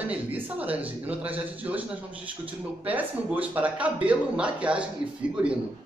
nome é Melissa Laranje e no trajeto de hoje nós vamos discutir o meu péssimo gosto para cabelo, maquiagem e figurino.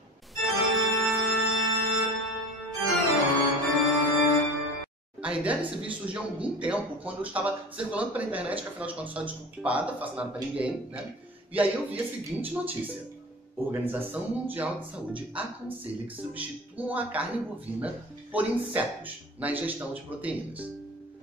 A ideia desse vídeo surgiu há algum tempo, quando eu estava circulando pela internet, que afinal de contas sou desculpada, nada pra ninguém, né? E aí eu vi a seguinte notícia. Organização Mundial de Saúde aconselha que substituam a carne bovina por insetos na ingestão de proteínas.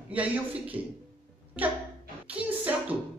E aí eu fiquei. Que, que?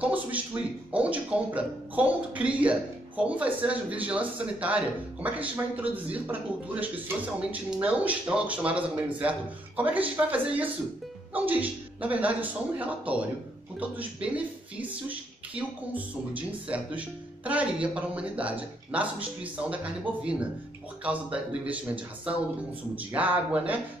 Como substituir? Onde compra? Como cria? Como vai ser a vigilância sanitária? Como é que a gente vai introduzir para culturas que socialmente não estão acostumadas a comer inseto? Como é que a gente vai fazer isso? Não diz. Na verdade, é só um relatório com todos os benefícios que o consumo de insetos traria para a humanidade na substituição da carne bovina, por causa do investimento de ração, do consumo de água, né?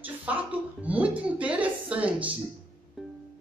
De fato, muito interessante.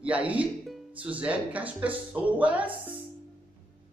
E aí, sugere que as pessoas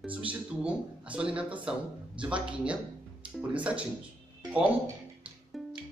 substituam a sua alimentação de vaquinha por insetinhos. Como?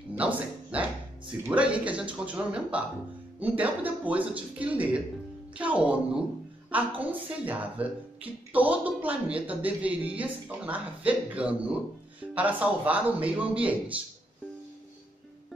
Não sei, né? Segura aí que a gente continua no mesmo papo. Um tempo depois eu tive que ler que a ONU aconselhava que todo o planeta deveria se tornar vegano para salvar o meio ambiente.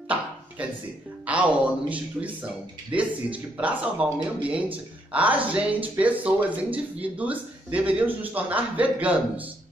Tá, quer dizer, a ONU, instituição, decide que para salvar o meio ambiente, a gente, pessoas, indivíduos, deveríamos nos tornar veganos.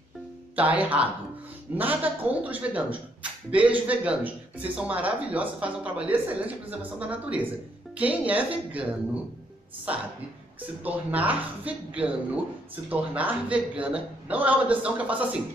Tá errado. Nada contra os veganos. Beijo, veganos. Vocês são maravilhosos fazem um trabalho excelente na preservação da natureza. Quem é vegano sabe que se tornar vegano, se tornar vegana, não é uma decisão que eu faço assim.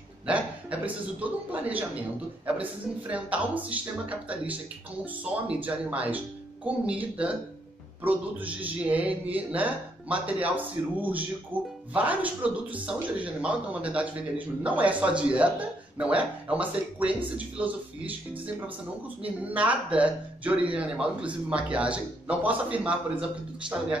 Né? É preciso todo um planejamento, é preciso enfrentar um sistema capitalista que consome de animais comida, produtos de higiene, né? material cirúrgico, vários produtos são de origem animal, então na verdade o veganismo não é só dieta, não é? É uma sequência de filosofias que dizem para você não consumir nada de origem animal, inclusive maquiagem. Não posso afirmar, por exemplo, que tudo que está na minha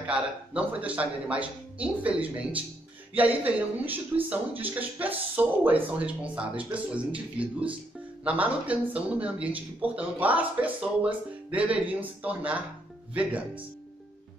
cara não foi testado em animais, infelizmente. E aí vem uma instituição e diz que as pessoas são responsáveis, pessoas, indivíduos, na manutenção do meio ambiente que, portanto, as pessoas deveriam se tornar veganas.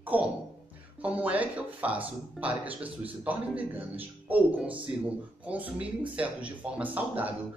Como? Como é que eu faço para que as pessoas se tornem veganas ou consigam consumir insetos de forma saudável,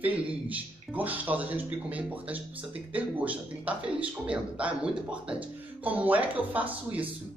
feliz, gostosa, gente, porque comer é importante, você tem que ter gosto, tem que estar feliz comendo, tá? É muito importante. Como é que eu faço isso?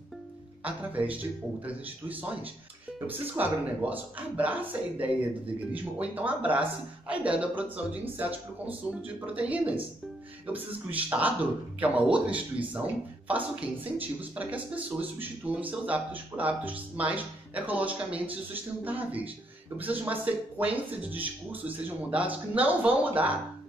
Através de outras instituições. Eu preciso que o agronegócio abrace a ideia do veganismo ou então abrace a ideia da produção de insetos para o consumo de proteínas. Eu preciso que o Estado, que é uma outra instituição, faça o quê? Incentivos para que as pessoas substituam seus hábitos por hábitos mais ecologicamente sustentáveis. Eu preciso de uma sequência de discursos sejam mudados que não vão mudar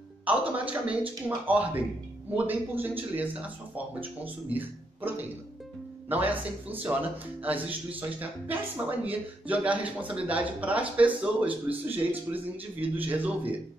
automaticamente com uma ordem. Mudem, por gentileza, a sua forma de consumir proteína. Não é assim que funciona. As instituições têm a péssima mania de jogar a responsabilidade para as pessoas, para os sujeitos, para os indivíduos resolver.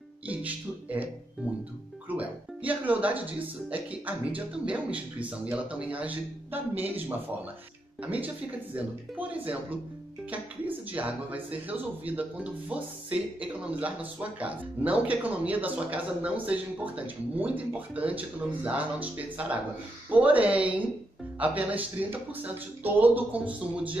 E isto é muito cruel. E a crueldade disso é que a mídia também é uma instituição e ela também age da mesma forma. A mídia fica dizendo, por exemplo, que a crise de água vai ser resolvida quando você economizar na sua casa. Não que a economia da sua casa não seja importante, muito importante economizar, não desperdiçar água. Porém, apenas 30% de todo o consumo de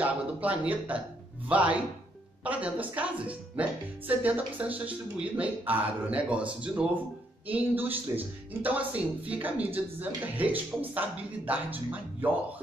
água do planeta vai para dentro das casas, né? 70% está distribuído em agronegócio de novo, indústrias. Então, assim, fica a mídia dizendo que a responsabilidade maior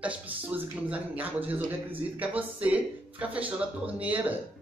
das pessoas economizarem água de resolver a crise hídrica é você ficar fechando a torneira.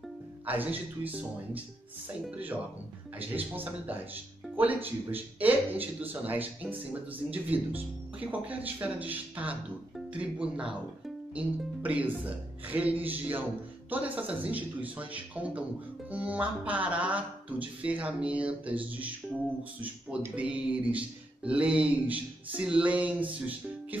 As instituições sempre jogam as responsabilidades coletivas e institucionais em cima dos indivíduos. Porque qualquer esfera de Estado, tribunal, empresa, religião, Todas essas instituições contam com um aparato de ferramentas, discursos, poderes, leis, silêncios que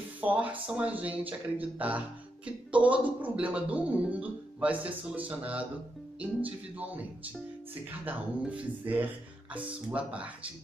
forçam a gente a acreditar que todo o problema do mundo vai ser solucionado individualmente, se cada um fizer a sua parte.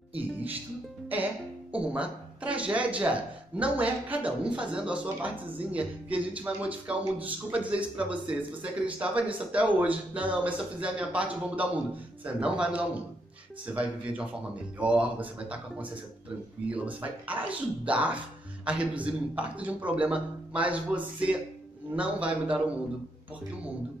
E isto é uma tragédia. Não é cada um fazendo a sua partezinha que a gente vai modificar o mundo. Desculpa dizer isso pra você. Se você acreditava nisso até hoje, não, mas se eu fizer a minha parte, eu vou mudar o mundo. Você não vai mudar o mundo. Você vai viver de uma forma melhor, você vai estar com a consciência tranquila, você vai ajudar a reduzir o impacto de um problema, mas você não vai mudar o mundo, porque o mundo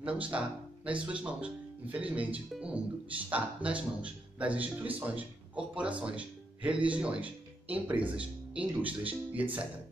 não está nas suas mãos. Infelizmente, o mundo está nas mãos das instituições, corporações, religiões, empresas, indústrias e etc.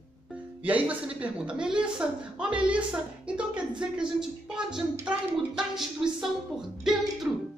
E aí você me pergunta, Melissa, ó oh, Melissa, então quer dizer que a gente pode entrar e mudar a instituição por dentro?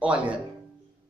Olha,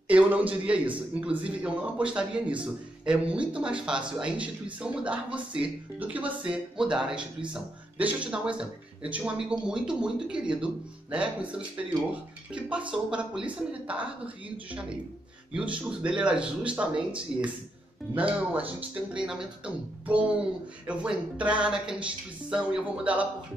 eu não diria isso. Inclusive, eu não apostaria nisso. É muito mais fácil a instituição mudar você do que você mudar a instituição. Deixa eu te dar um exemplo. Eu tinha um amigo muito, muito querido, né, com ensino superior, que passou para a Polícia Militar do Rio de Janeiro. E o discurso dele era justamente esse. Não, a gente tem um treinamento tão bom, eu vou entrar naquela instituição e eu vou mudar lá por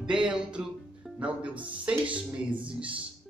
dentro. Não, deu seis meses.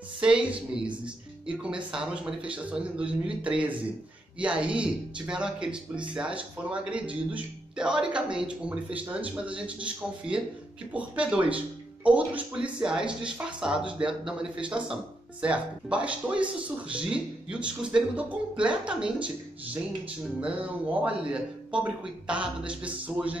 Seis meses. E começaram as manifestações em 2013. E aí tiveram aqueles policiais que foram agredidos, teoricamente por manifestantes, mas a gente desconfia que por P2, outros policiais disfarçados dentro da manifestação certo? Bastou isso surgir e o discurso dele mudou completamente. Gente, não, olha, pobre coitado das pessoas da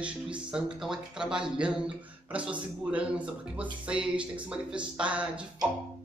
instituição que estão aqui trabalhando para sua segurança, porque vocês têm que se manifestar de forma.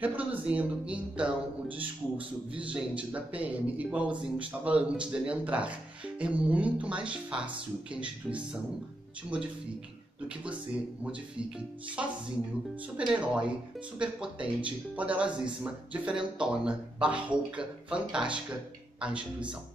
Reproduzindo então o discurso vigente da PM, igualzinho estava antes dele entrar. É muito mais fácil que a instituição te modifique do que você modifique sozinho, super-herói, superpotente, poderosíssima, diferentona, barroca, fantástica, a instituição.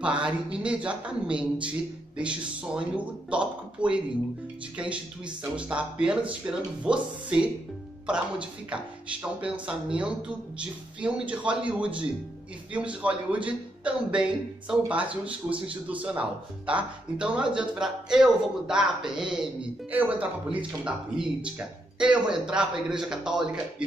Pare imediatamente deste sonho utópico pueril de que a instituição está apenas esperando você para modificar. É um pensamento de filme de Hollywood. E filmes de Hollywood também são parte de um discurso institucional, tá? Então não adianta virar eu vou mudar a PM, eu vou entrar pra política, mudar a política, eu vou entrar para a igreja católica e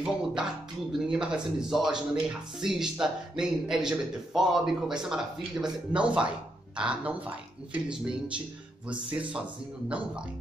vou mudar tudo. Ninguém mais vai ser misógino, nem racista, nem LGBTfóbico, vai ser maravilha, vai ser... Não vai, tá? Não vai. Infelizmente, você sozinho não vai.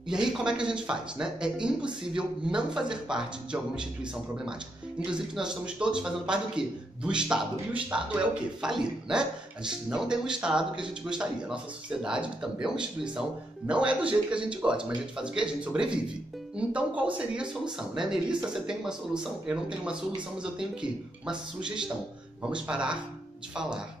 E aí, como é que a gente faz, né? É impossível não fazer parte de alguma instituição problemática. Inclusive, nós estamos todos fazendo parte do quê? Do Estado. E o Estado é o quê? Falido, né? A gente não tem um Estado que a gente gostaria. A nossa sociedade, que também é uma instituição, não é do jeito que a gente gosta, mas a gente faz o quê? A gente sobrevive. Então, qual seria a solução, né? Melissa, você tem uma solução? Eu não tenho uma solução, mas eu tenho o quê? Uma sugestão. Vamos parar de falar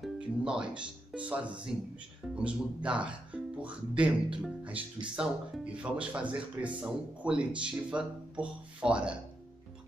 que nós, sozinhos, vamos mudar por dentro a instituição e vamos fazer pressão coletiva por fora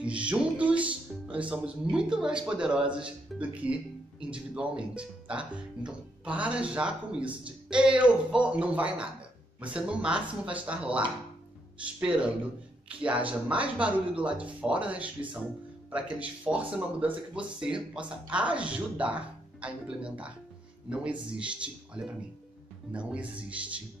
que juntos nós somos muito mais poderosos do que individualmente, tá? Então para já com isso de eu vou, não vai nada. Você no máximo vai estar lá esperando que haja mais barulho do lado de fora da instituição para que eles forcem uma mudança que você possa ajudar a implementar. Não existe, olha para mim, não existe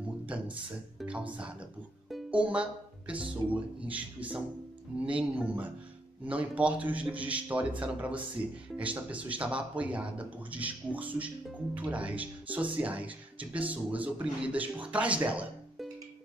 mudança causada por uma pessoa e instituição nenhuma. Não importa o que os livros de história disseram para você, esta pessoa estava apoiada por discursos culturais, sociais, de pessoas oprimidas por trás dela.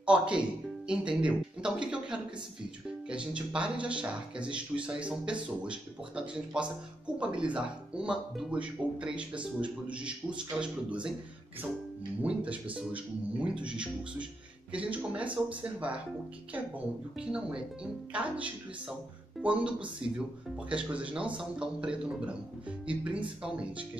Ok, entendeu? Então o que eu quero com esse vídeo? Que a gente pare de achar que as instituições são pessoas e, portanto, a gente possa culpabilizar uma, duas ou três pessoas pelos discursos que elas produzem, que são muitas pessoas com muitos discursos, que a gente comece a observar o que é bom e o que não é em cada instituição, quando possível, porque as coisas não são tão preto no branco. E principalmente que a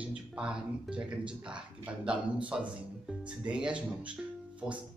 gente pare de acreditar que vai mudar o mundo sozinho, se deem as mãos,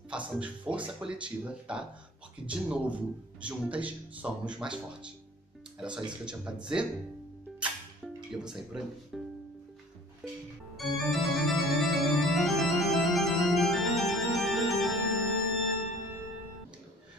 façamos força coletiva, tá? Porque, de novo, juntas somos mais fortes. Era só isso que eu tinha para dizer e eu vou sair por aí.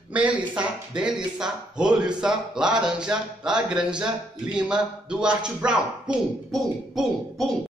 Melissa, Delissa, Roliça, Laranja, Lagranja, Lima, Duarte Brown. Pum, pum, pum, pum.